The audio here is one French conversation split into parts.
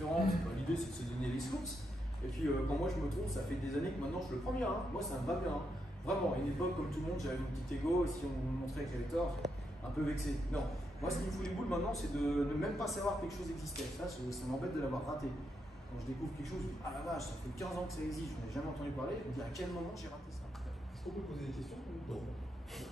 marrant. Bah, L'idée, c'est de se donner les sources. Et puis, euh, quand moi je me trompe, ça fait des années que maintenant je le prends bien. hein. Moi, ça me va bien. hein. Vraiment, à une époque, comme tout le monde, j'avais une petite ego. Et si on me montrait que j'avais tort, un peu vexé. Non. Moi, ce qui me fout les boules maintenant, c'est de ne même pas savoir que quelque chose existait. Ça, ça, ça m'embête de l'avoir raté. Quand je découvre quelque chose, je me dis, ah la vache, ça fait 15 ans que ça existe, je n'en ai jamais entendu parler. Je me dis, à quel moment j'ai raté ça? Est-ce qu'on peut poser des questions Non.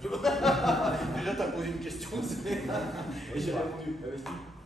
Déjà, t'as posé une question. c'est- Et j'ai répondu.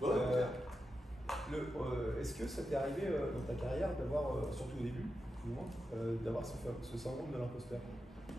Euh, Euh, Est-ce que ça t'est arrivé euh, dans ta carrière d'avoir, euh, surtout au début, d'avoir ce, syndrome de l'imposteur?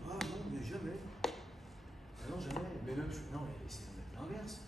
Ah non, mais jamais. Ah non, jamais. Mais même, non, mais c'est l'inverse.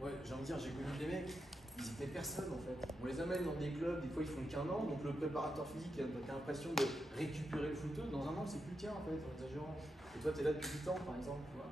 Moi, j'ai envie de dire, j'ai connu des mecs, ils étaient personne en fait. On les amène dans des clubs, des fois ils font qu'un an, donc le préparateur physique a l'impression de récupérer le footeux. Dans un an, c'est plus le tien en fait, en exagérant. Et toi, tu es là depuis 8 ans par exemple, tu vois.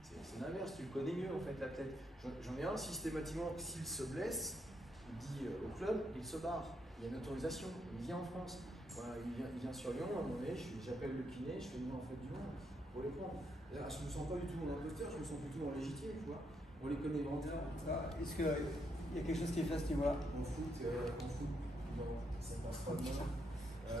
C'est l'inverse, tu le connais mieux en fait, l'athlète. J'en j'en ai un systématiquement, s'il se blesse, dit euh, au club, il se barre. Il y a une autorisation, il vient en France. Voilà, il, vient, il vient sur Lyon, à un moment donné, j'appelle le kiné, je fais venir en fait du monde pour les prendre. Là, je me sens pas du tout en imposteur, je me sens plutôt en légitime, tu vois. On les connaît vendeurs. Ah, Est-ce qu'il y a quelque chose qui est fait à ce niveau-là? En foot, euh, en foot, non, ça passe pas bien. Euh,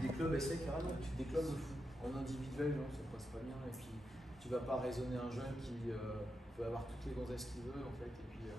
des clubs essaient carrément, des clubs. En individuel, non, ça passe pas bien. Et puis, tu vas pas raisonner un jeune qui euh, peut avoir toutes les gonzesses qu'il veut, en fait, et puis euh,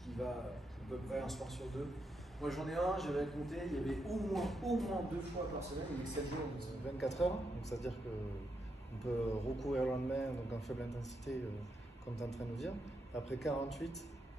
qui va à peu près un sport sur deux. Moi, j'en ai un, j'avais compté, il y avait au moins, au moins deux fois par semaine, il y avait 7 jours. donc, euh, 24 heures, donc c'est-à-dire qu'on peut recourir le lendemain, donc en faible intensité, euh, comme tu es en train de nous dire, après 48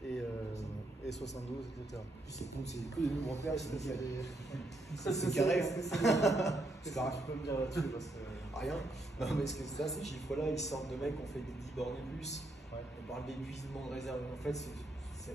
et, euh, et 72, etc. C'est c'est que des nombres pairs, c'est. C'est carré. C'est pas tu peux me dire là-dessus parce que. Rien. Non, mais ce que c'est ça, ces chiffres-là, ils sortent de mecs qui ont fait des 10 bornes et plus. On parle d'épuisement de réserve. En fait, c'est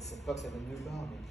c'est- c'est pas que ça va nulle part, mais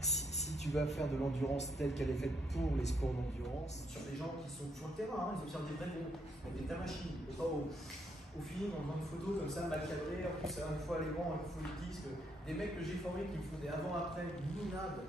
si, tu vas faire de l'endurance telle qu'elle est faite pour les sports d'endurance, sur des gens qui sont sur le terrain, hein, ils observent des vrais gros, avec des et pas au, au film, en faisant une photo comme ça, mal cadrée, en plus une fois les grands, une fois les disques, des mecs que j'ai formés qui me font des avant-après minables,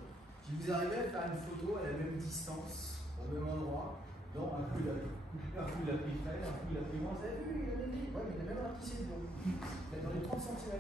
qui vous arrivez à faire une photo à la même distance, au même endroit, non, un coup il a, un pris près, un coup il a pris moins, vous avez vu, il a dit, ouais, mais il a même ratissé le dos, il est dans les 30 cm.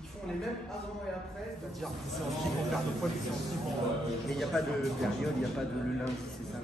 Ils font les mêmes avant et après, c'est-à-dire Mais il n'y a pas de période, il n'y a pas de le lundi, c'est ça.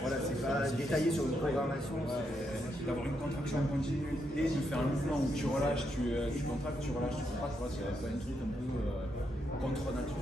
Voilà, c'est pas détaillé sur une programmation. c'est- d'avoir une contraction continue et de faire un mouvement où tu relâches, tu, euh, tu contractes, tu relâches, tu contractes, c'est pas un truc un peu euh, contre nature.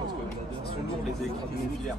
parce que sont lourds les électrodes filaires.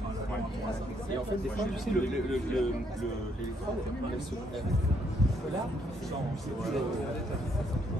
Et en fait, des fois, tu sais, le, le, le, le- le- l'électrode, elle se. Elle, là,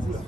J'ai-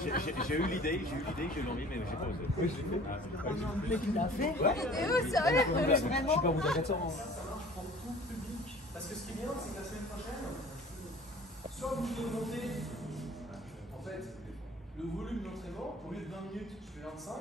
j'ai- J'ai eu l'idée, j'ai eu l'idée, j'ai eu l'envie, mais j'ai pas osé. Le mec il l'a fait Vidéo, sérieux Je sais pas, vous ça. tout le public. Parce que ce qui est bien, c'est que la semaine prochaine, soit vous augmentez en fait le volume d'entraînement, au lieu de 20 minutes, je fais 25,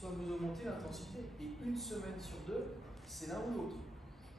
soit vous augmentez l'intensité. Et une semaine sur deux, c'est l'un ou l'autre.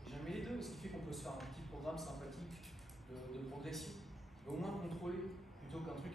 Jamais les deux, ce qui fait qu'on peut se faire un petit programme sympathique de, de progression, mais au moins contrôlé,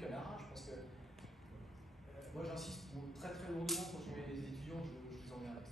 à l'arrache. Parce que euh, moi j'insiste très très lourdement quand je mets les étudiants, je, je les emmerde.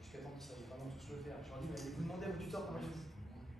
Jusqu'à temps qu'ils savent vraiment tous le faire. Je leur dis, mais vous demandez à vos tuteurs comment ils font.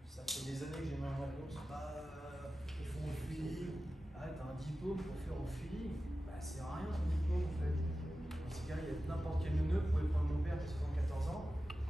Ça fait des années que j'ai mis en réponse. Bah, ils font au feeling. Ah, t'as un diplôme pour faire au feeling. Bah, c'est rien un diplôme en fait. Dans ce cas, il y a n'importe quel neuneu, vous pouvez prendre mon père qui a 74 ans.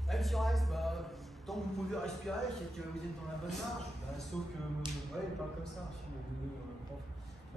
Même si reste, bah, tant que vous pouvez respirer, c'est que vous êtes dans la bonne marge. Bah, sauf que, ouais, il parle comme ça, le euh.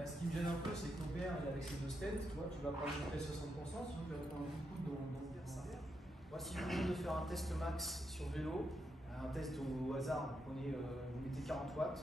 Bah, ce qui me gêne un peu, c'est que ton père, avec ses deux stents, tu vois, tu vas prendre le 60%, sinon tu vas prendre un coup dans, dans le ça. Moi, si je vous demande de faire un test max sur vélo, un test au hasard, vous, prenez, euh, vous mettez 40 watts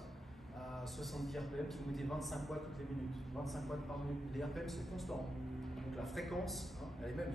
à 70 RPM, vous mettez 25 watts toutes les minutes. 25 watts par minute. Les RPM, c'est constant. Donc la fréquence, hein, elle est même.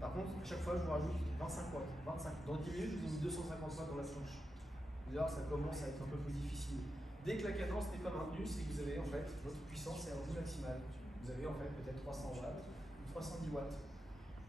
Par contre, à chaque fois, je vous rajoute 25 watts. 25. Dans 10 minutes, je vous ai mis 250 watts dans la allez voir, ça commence à être un peu plus difficile. Dès que la cadence n'est pas maintenue, c'est que vous avez en fait votre puissance est rendue maximale. Vous avez en fait peut-être 300 watts ou 310 watts.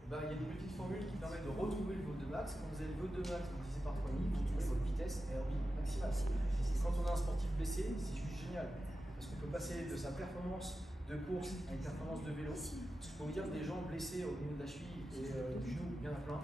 Eh ben, il y a des petites formules qui permettent de retrouver le volt de max. Quand vous avez le volt de max divisé par 3000, vous trouvez votre vitesse aérobie maximale. Quand on a un sportif blessé, c'est juste génial. Parce qu'on peut passer de sa performance de course à une performance de vélo. Parce qu'il faut vous dire que des gens blessés au niveau de la cheville et euh, du genou, il y en a plein.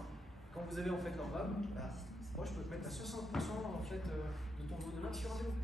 Quand vous avez en fait leur rame, bah, moi je peux te mettre à 60% en fait, euh, de ton volt de max sur un vélo.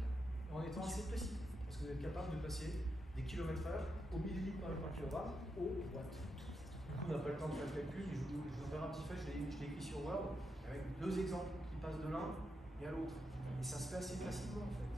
En étant assez précis. Parce que vous êtes capable de passer des kilomètres heure au millilitre par, kilogramme au watt. coup, on n'a pas le temps de faire le calcul, mais je vous, je vous un petit fait, je l'ai écrit sur Word, avec deux exemples qui passent de l'un et à l'autre. Et ça se fait assez facilement en fait.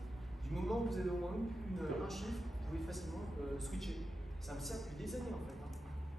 Du moment où vous avez au moins une- un chiffre, vous pouvez facilement euh, switcher. Ça me sert depuis des années en fait. hein.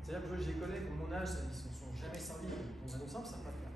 C'est-à-dire que j'ai des collègues de mon âge, ils ne se sont jamais servis de un simple, ça ne savent pas le faire.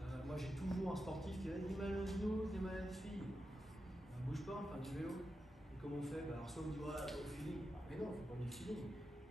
Euh, moi j'ai toujours un sportif qui a des malades de dos, des malades de filles. On bouge pas, enfin du. Et comment on fait bah, Alors soit on dit au feeling. Mais non, il faut pas du feeling.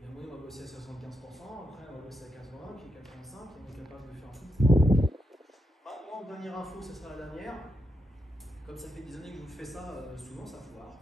Et à un moment on va bosser à 75%, après on va bosser à 80, puis 85, et on est capable de faire un truc. Maintenant, dernière info, ce sera la dernière. Comme ça fait des années que je vous fais ça, euh, souvent ça foire.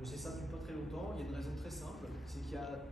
Je sais ça depuis pas très longtemps. Il y a une raison très simple, c'est qu'il y a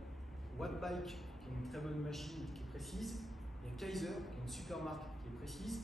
Wattbike, qui est une très bonne machine, qui est précise. Il y a Kaiser, qui est une super marque, qui est précise.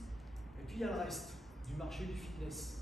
Et puis il y a le reste du marché du fitness.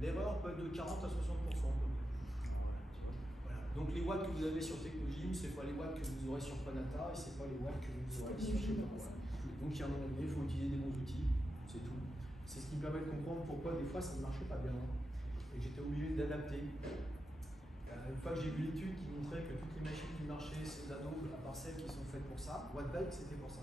L'erreur peut être de 40 à 60%. à peu près. Voilà, tu vois. Voilà. Donc les watts que vous avez sur Technogym, c'est pas les watts que vous aurez sur Panata et c'est pas les watts que vous aurez sur pas quoi. Donc il y a un moment donné, il faut utiliser des bons outils, c'est tout. C'est ce qui me permet de comprendre pourquoi des fois ça ne marchait pas bien et que j'étais obligé d'adapter. Euh, Une fois que j'ai vu l'étude qui montrait que toutes les machines qui marchaient, c'est de la double, à part celles qui sont faites pour ça, Wattbike c'était pour ça.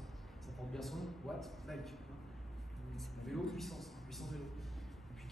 Ça porte bien son nom, Wattbike. hein. C'est un vélo puissance, un puissant vélo.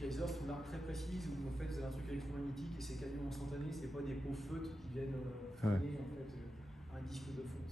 Kaiser, une marque très précise où en fait vous avez un truc électromagnétique et c'est quasiment instantané, c'est pas des pots feutres qui viennent euh, freiner en fait euh, un disque de fond.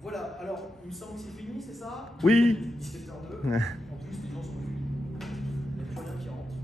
Voilà, alors il me semble que c'est fini, c'est ça? Oui. 17h02. En plus, les gens sont venus. Il n'y a plus rien qui rentre.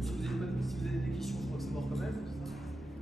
Si vous avez, pas- si vous avez des questions, je crois que c'est mort quand même. c'est ça?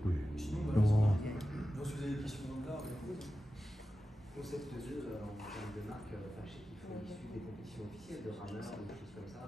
Oui. Sinon, bah. Non, si vous avez des questions dans le là, Concept 2 en termes de marque, euh, enfin, je sais qu'ils font l'issue des compétitions officielles de rameurs, des choses comme ça.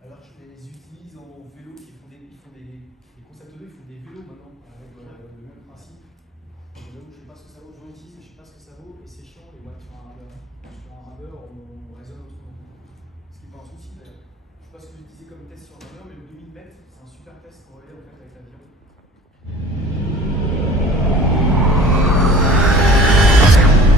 Alors je les utilise en vélo, ils font des, ils font des, des concepts de ils font des vélos maintenant.